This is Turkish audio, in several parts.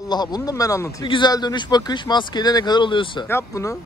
Allah bunu da ben anlatayım. Bir güzel dönüş bakış maskeyle ne kadar oluyorsa. Yap bunu.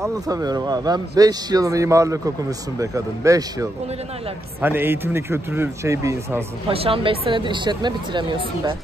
Anlatamıyorum ha. Ben 5 yıl mimarlık okumuşsun be kadın. 5 yıl. Konuyla ne alakası? Hani eğitimli kötü şey bir insansın. Paşam 5 senedir işletme bitiremiyorsun be.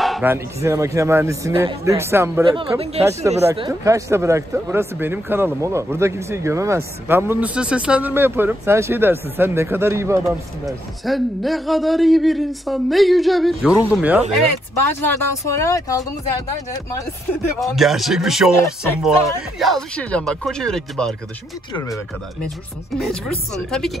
Ben 2 sene makine mühendisliğini lüksen geçtin Kaçta işte. bıraktım? Kaçta bıraktım? Burası benim kanalım oğlum. Burada kimseyi gömemezsin. Ben bunun üstüne seslendirme yaparım. Sen şey dersin. Sen ne kadar iyi bir adamsın dersin. Sen ne kadar iyi bir insan. Ne yüce bir. Yoruldum ya. Evet, Bağcılar'dan sonra kaldığımız yerden Cennet Mahallesi'ne devam Gerçek bir show off'sun bu. Ya bir şey diyeceğim bak koca yürekli bir arkadaşım getiriyorum eve kadar. Mecbursun. Mecbursun. Tabii ki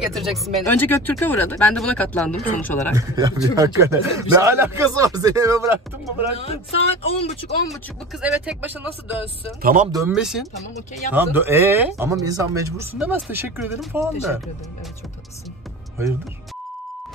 getireceksin beni. Önce Göktürk'e uğradık. Ben de buna katlandım sonuç olarak. ya bir hakikaten. ne alakası var seni eve bıraktım mı bıraktım. Saat on buçuk, on buçuk. Bu kız eve tek başına nasıl dönsün? Tamam dönmesin. Tamam okey yaptım. Tamam dö- ee? Ama insan mecbursun demez teşekkür ederim falan Teşekkür der. ederim. Evet çok tatlısın. Hayırdır?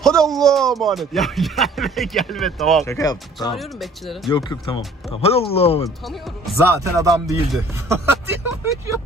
Hadi Allah'a emanet. Ya gelme gelme tamam. Şaka yaptım. Tamam. Çağırıyorum bekçileri. Yok yok tamam. Tamam hadi Allah'a emanet. Tanıyorum. Zaten adam değildi.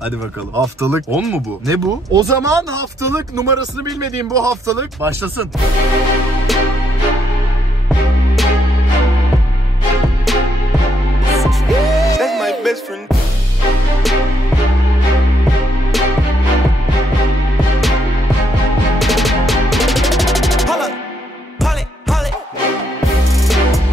Hadi bakalım. Haftalık 10 mu bu? Ne bu? O zaman haftalık numarasını bilmediğim bu haftalık başlasın.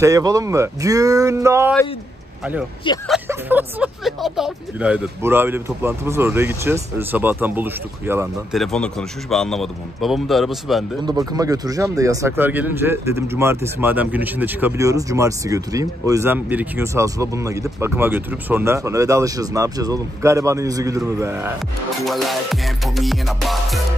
Şey yapalım mı? Günaydın. Alo. Günaydın. Burak abiyle bir toplantımız var oraya gideceğiz. Öyle sabahtan buluştuk yalandan. Telefonla konuşmuş ben anlamadım onu. Babamın da arabası bende. Bunu da bakıma götüreceğim de yasaklar gelince dedim cumartesi madem gün içinde çıkabiliyoruz cumartesi götüreyim. O yüzden bir iki gün sağa sola bununla gidip bakıma götürüp sonra sonra vedalaşırız. Ne yapacağız oğlum? Garibanın yüzü gülür mü be?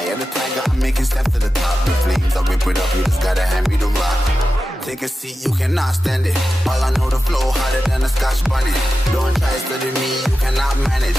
I am the tiger, I'm making steps to the top. The flames, I whip it up, you just gotta hand me the rock. Take a seat, you cannot stand it. All I know, the flow harder than a scotch bonnet. Don't try study me, you cannot manage.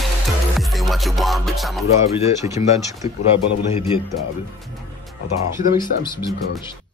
This ain't what you want, bitch, I'm a Burak abiyle çekimden çıktık. Burak bana bunu hediye etti abi. Adam. Bir şey demek ister misin bizim kanal için?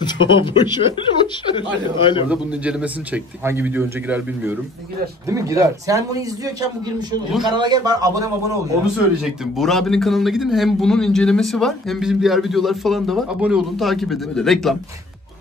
tamam boş ver boş ver. Alo. Orada bunun incelemesini çektik. Hangi video önce girer bilmiyorum. Girer. Değil mi? Girer. Sen bunu izliyorken bu girmiş olur. Kanala gel bari abone abone ol ya. Onu söyleyecektim. Burak abinin kanalına gidin. Hem bunun incelemesi var hem bizim diğer videolar falan da var. Abone olun, takip edin. Öyle reklam.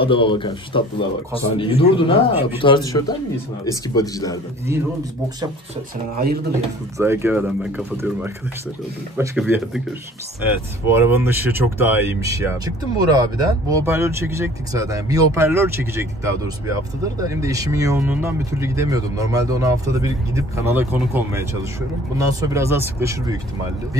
Adama bakar, şu tatlılığa bak. Kasım Sen iyi durdun ha. Bu tarz tişörtler mi giysin abi? Eski bodycilerden. Değil oğlum biz boks yaptık sana hayırdır ya. Zayak yemeden ben kapatıyorum arkadaşlar. Başka bir yerde görüşürüz. Evet bu arabanın ışığı çok daha iyiymiş ya. Çıktım Buğra abiden. Bu hoparlörü çekecektik zaten. Bir hoparlör çekecektik daha doğrusu bir haftadır da. Benim de işimin yoğunluğundan bir türlü gidemiyordum. Normalde ona haftada bir gidip kanala konuk olmaya çalışıyorum. Bundan sonra biraz daha sıklaşır büyük ihtimalle. Bir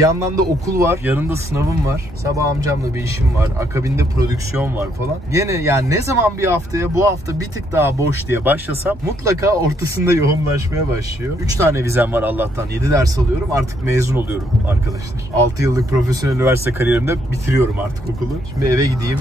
yandan da okul var. Yarın da sınavım var. Sabah amcamla bir işim var. Akabinde prodüksiyon var falan. Yine yani ne zaman bir haftaya bu hafta bir tık daha boş diye başlasam mutlaka ortasında yoğunlaşmaya başlıyor. 3 tane vizem var Allah'tan. 7 ders alıyorum. Artık mezun oluyorum arkadaşlar. 6 yıllık profesyonel üniversite kariyerimde bitiriyorum artık okulu. Şimdi eve gideyim.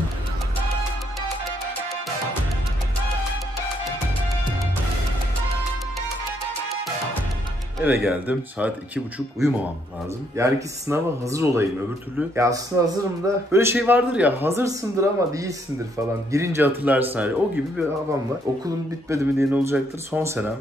Eve geldim. Saat iki buçuk. Uyumamam lazım. Yani ki sınava hazır olayım öbür türlü. Ya aslında hazırım da böyle şey vardır ya hazırsındır ama değilsindir falan. Girince hatırlarsın hani. O gibi bir havam var. Okulum bitmedi mi diye ne olacaktır? Son senem.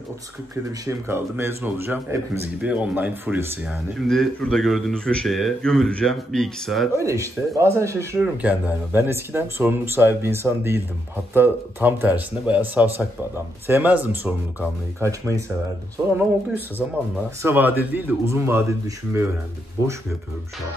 30-40 bir şeyim kaldı. Mezun olacağım. Hepimiz gibi online furyası yani. Şimdi şurada gördüğünüz köşeye gömüleceğim. Bir iki saat. Öyle işte. Bazen şaşırıyorum kendi halime. Ben eskiden sorumluluk sahibi bir insan değildim. Hatta tam tersine bayağı savsak bir adamdım. Sevmezdim sorumluluk almayı. Kaçmayı severdim. Sonra ne olduysa zamanla kısa vadeli değil de uzun vadeli düşünmeyi öğrendim. Boş mu yapıyorum şu an?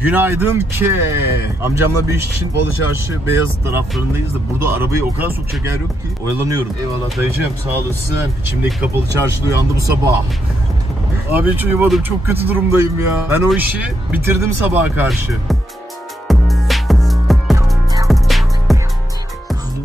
Günaydın ki. Amcamla bir iş için Balı Çarşı Beyazıt taraflarındayız da burada arabayı o kadar sokacak yer yok ki. Oyalanıyorum. Eyvallah dayıcığım sağ olasın. İçimdeki kapalı çarşıda uyandı bu sabah. Abi hiç uyumadım çok kötü durumdayım ya. Ben o işi bitirdim sabaha karşı.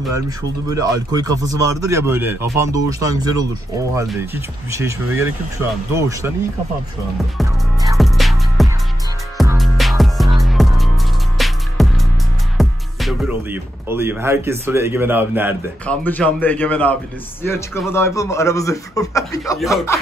Vermiş olduğu böyle alkol kafası vardır ya böyle. Kafan doğuştan güzel olur. O halde hiçbir şey içmeme gerek yok şu an. Doğuştan iyi kafam şu anda. Bir olayım. olayım. Herkes soruyor Egemen abi nerede? Kanlı canlı Egemen abiniz. Bir açıklama daha yapalım mı? Aramızda bir problem yok. Yok.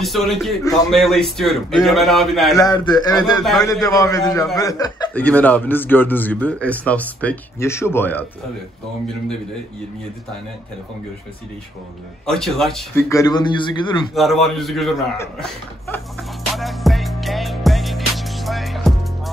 Bir sonraki thumbnail'ı istiyorum. Egemen abi nerede? Nerede? Evet Ama evet nerede? böyle devam Egemen edeceğim. nerede? Egemen abiniz gördüğünüz gibi esnaf spek. Yaşıyor bu hayatı. Tabii doğum günümde bile 27 tane telefon görüşmesiyle iş kovalıyor. Açız aç. Bir garibanın yüzü gülür mü? Gariban yüzü gülür mü?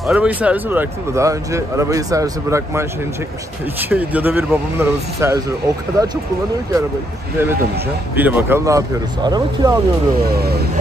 Arabayı servise bıraktım da daha önce arabayı servise bırakma şeyini çekmiştim. İki videoda bir babamın arabası servise. O kadar çok kullanıyor ki arabayı. Şimdi eve döneceğim. Bir bakalım ne yapıyoruz. Araba kiralıyoruz.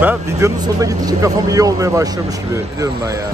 Ben videonun sonuna gidince kafam iyi olmaya başlamış gibi. Biliyorum ben ya.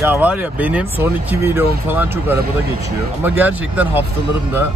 Ya var ya benim son iki vlogum falan çok arabada geçiyor. Ama gerçekten haftalarım da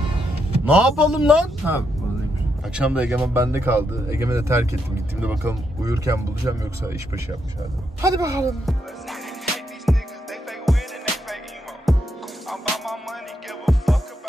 ne yapalım lan? Ha. Akşam da Egemen bende kaldı. Egemen'i terk ettim. Gittiğimde bakalım uyurken bulacağım yoksa işbaşı yapmış hadi. Hadi bakalım.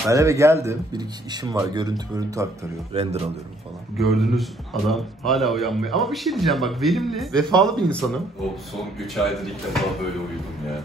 Ben eve geldim. Bir iki işim var. Görüntü görüntü aktarıyor. Render alıyorum falan. Gördüğünüz adam hala uyanmıyor. Ama bir şey diyeceğim bak verimli, vefalı bir insanım. O son 3 aydır ilk defa böyle ya.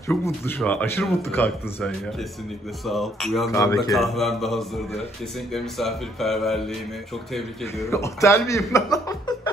Çok mutlu şu an. Aşırı mutlu kalktın sen ya. Kesinlikle sağ ol. Kahve Uyandığımda keyfi. kahvem de hazırdı. Kesinlikle misafirperverliğini çok tebrik ediyorum. Otel miyim ben?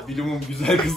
Bilimum güzel kız.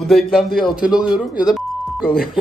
Bu denklemde ya otel oluyorum ya da oluyorum.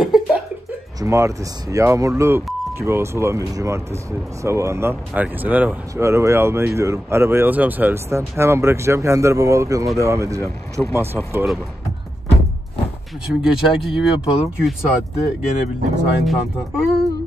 Cumartesi. Yağmurlu gibi havası olan bir cumartesi sabahından herkese merhaba. Şu arabayı almaya gidiyorum. Arabayı alacağım servisten. Hemen bırakacağım. Kendi arabamı alıp yoluma devam edeceğim. Çok masraflı araba. Şimdi geçenki gibi yapalım. 2-3 saatte gene bildiğimiz aynı tantan.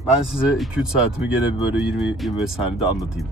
Ben size 2-3 saatimi gene böyle 20-25 saniyede anlatayım.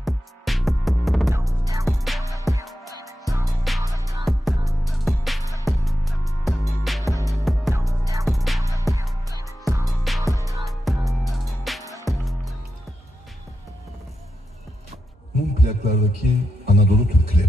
Plaklardaki Anadolu Türkleri.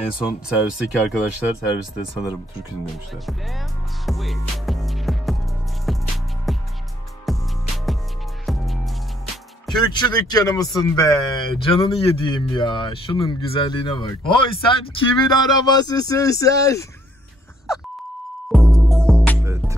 En son servisteki arkadaşlar serviste sanırım Türk dinlemişler. Kürkçü dükkanı mısın be? Canını yediğim ya. Şunun güzelliğine bak. Oy sen kimin arabasısın sen?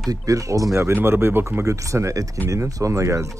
tipik bir oğlum ya benim arabayı bakıma götürsene etkinliğinin sonuna geldik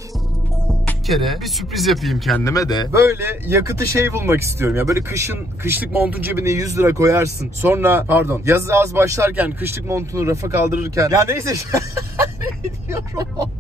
kere bir sürpriz yapayım kendime de. Böyle yakıtı şey bulmak istiyorum ya. Böyle kışın kışlık montun cebine 100 lira koyarsın. Sonra pardon yazı az başlarken kışlık montunu rafa kaldırırken. Ya neyse diyorum.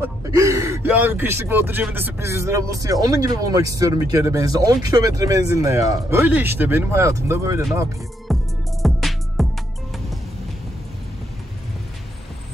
ya kışlık montun cebinde sürpriz 100 lira bulursun ya. Onun gibi bulmak istiyorum bir kere benzin. 10 kilometre benzinle ya. Böyle işte benim hayatımda böyle ne yapayım.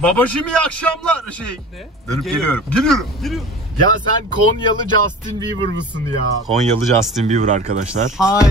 Babacım iyi akşamlar şey. Ne? Dönüp geliyorum. Geliyorum. Geliyorum. Ya sen Konyalı Justin Bieber mısın ya? Konyalı Justin Bieber arkadaşlar. Hi.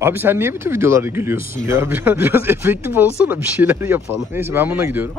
Abi sen niye bütün videolarda gülüyorsun ya? Biraz, biraz efektif olsana bir şeyler yapalım. Neyse ben buna gidiyorum.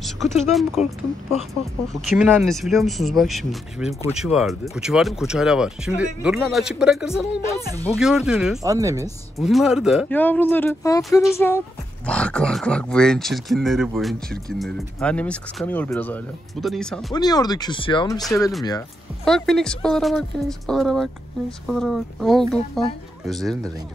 Scooter'dan mı korktun? Bak bak bak. Bu kimin annesi biliyor musunuz? Bak şimdi. Şimdi bizim koçu vardı. Koçu vardı mı? Koçu hala var. Şimdi dur lan açık bırakırsan olmaz. Bu gördüğünüz annemiz. Bunlar da yavruları. Ne yapıyorsunuz lan? Bak bak bak bu en çirkinleri bu en çirkinleri. Annemiz kıskanıyor biraz hala. Bu da Nisan. O niye orada küs ya? Onu bir sevelim ya. Bak minik sıpalara bak minik sıpalara bak. Minik sıpalara bak. Ne oldu? Ha? Gözlerin de rengi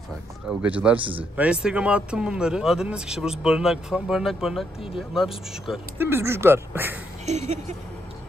farklı. Kavgacılar sizi. Ben Instagram'a attım bunları. Aa dediniz ki işte burası barınak falan. Barınak barınak değil ya. Bunlar bizim çocuklar. Değil mi bizim çocuklar?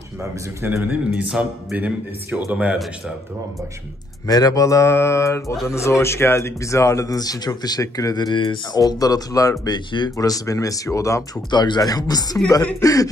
Şimdi ben bizimkilerin evindeyim. Nisan benim eski odama yerleşti abi tamam mı? Bak şimdi. Merhabalar. Odanıza hoş geldik. Bizi ağırladığınız için çok teşekkür ederiz. Oldular hatırlar belki. Burası benim eski odam. Çok daha güzel yapmışsın ben.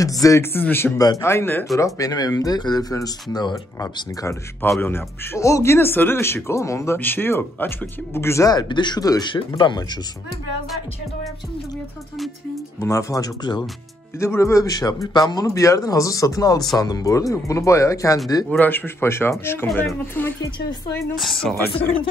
Hiç zevksizmişim ben. Aynı fotoğraf benim evimde kaloriferin üstünde var. Abisinin kardeşi. Pavyon yapmış. O, o yine sarı ışık oğlum. Onda bir şey yok. Aç bakayım. Bu güzel. Bir de şu da ışık. Buradan mı açıyorsun? Biraz daha içeri doğru yapacağım de bu yatağı tam bitmeyince. Bunlar falan çok güzel oğlum. Bir de buraya böyle bir şey yapmış. Ben bunu bir yerden hazır satın aldı sandım bu arada. Yok bunu bayağı kendi uğraşmış paşam. Ne Aşkım kadar benim. matematiğe çalışsaydım. Salak. Sorun.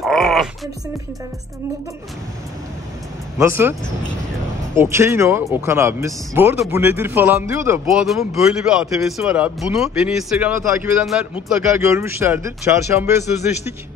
Hepsini Pinterest'ten buldum. Nasıl? Okeyno, Okan abimiz. Bu arada bu nedir falan diyor da bu adamın böyle bir ATV'si var abi. Bunu beni Instagram'da takip edenler mutlaka görmüşlerdir. Çarşambaya sözleştik.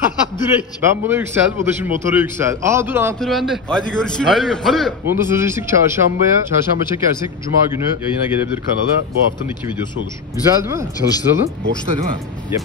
Direkt. Ben buna yüksel. Bu da şimdi motora yüksel. Aa dur anahtarı bende. Hadi görüşürüz. Hadi hadi. Bunu da sözleştik çarşambaya. Çarşamba çekersek cuma günü yayına gelebilir kanala. Bu haftanın iki videosu olur. Güzel değil mi? Çalıştıralım. Boşta değil mi? Yep.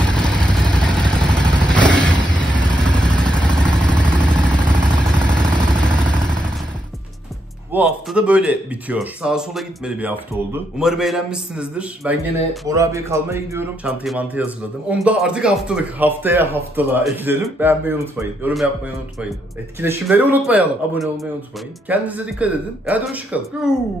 Bu hafta da böyle bitiyor. Sağa sola gitmeli bir hafta oldu. Umarım eğlenmişsinizdir. Ben gene Bora abiye kalmaya gidiyorum. Çantayı mantayı hazırladım. Onu da artık haftalık, haftaya haftalığa ekledim. Beğenmeyi unutmayın. Yorum yapmayı unutmayın. Etkileşimleri unutmayalım. Abone olmayı unutmayın. Kendinize dikkat edin. Hadi hoşçakalın.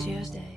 Tuesday.